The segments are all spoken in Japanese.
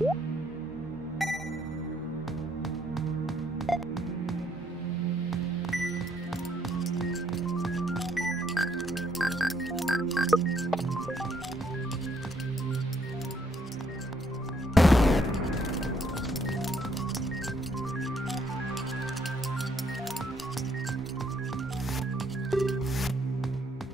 you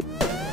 you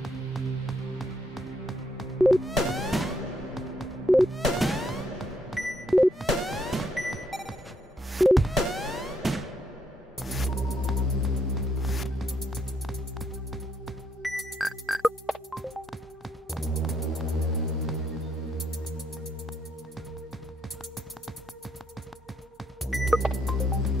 うん。